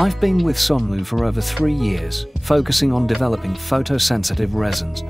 I've been with Sunlu for over three years, focusing on developing photosensitive resins.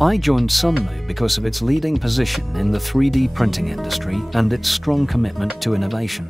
I joined Sunlu because of its leading position in the 3D printing industry and its strong commitment to innovation.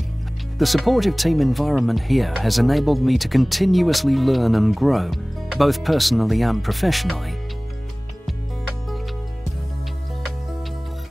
The supportive team environment here has enabled me to continuously learn and grow, both personally and professionally.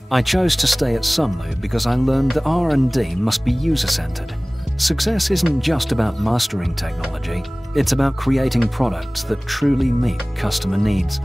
I chose to stay at Sunlu because I learned that R&D must be user-centered. Success isn't just about mastering technology, it's about creating products that truly meet customer needs.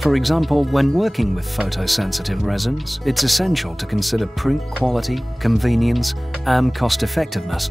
For example, when working with photosensitive resins, it's essential to consider print quality, convenience, and cost effectiveness.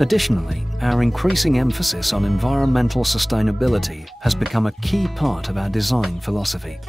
Additionally, our increasing emphasis on environmental sustainability has become a key part of our design philosophy.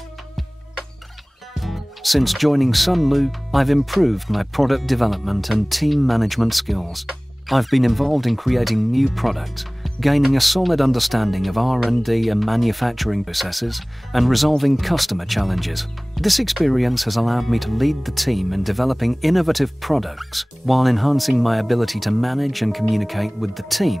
Since joining Sunlu, I've improved my product development and team management skills. I've been involved in creating new products, gaining a solid understanding of R&D and manufacturing processes, and resolving customer challenges. This experience has allowed me to lead the team in developing innovative products while enhancing my ability to manage and communicate with the team.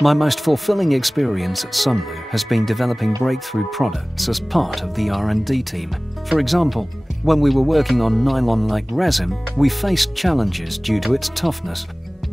My most fulfilling experience at Sunlu has been developing breakthrough products as part of the R&D team. For example, when we were working on nylon-like resin, we faced challenges due to its toughness.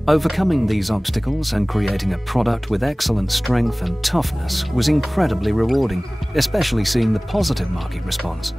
Overcoming these obstacles and creating a product with excellent strength and toughness was incredibly rewarding, especially seeing the positive market response.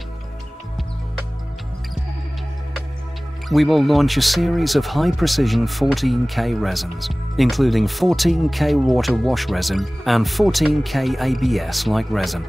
We will launch a series of high-precision 14K resins, including 14K water wash resin and 14K ABS-like resin.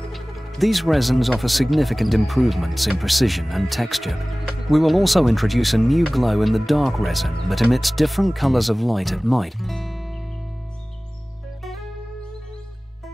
These resins offer significant improvements in precision and texture. We will also introduce a new glow in the dark resin that emits different colors of light at night.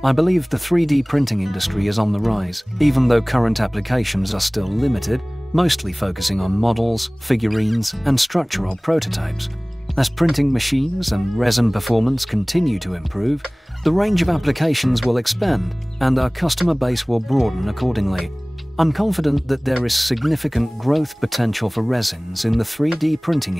I believe the 3D printing industry is on the rise, even though current applications are still limited, mostly focusing on models, figurines, and structural prototypes. As printing machines and resin performance continue to improve, the range of applications will expand, and our customer base will broaden accordingly. I'm confident that there is significant growth potential for resins in the 3D printing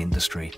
industry.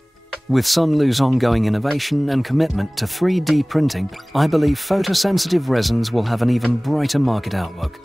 With Sunlu's ongoing innovation and commitment to 3D printing, I believe photosensitive resins will have an even brighter market outlook.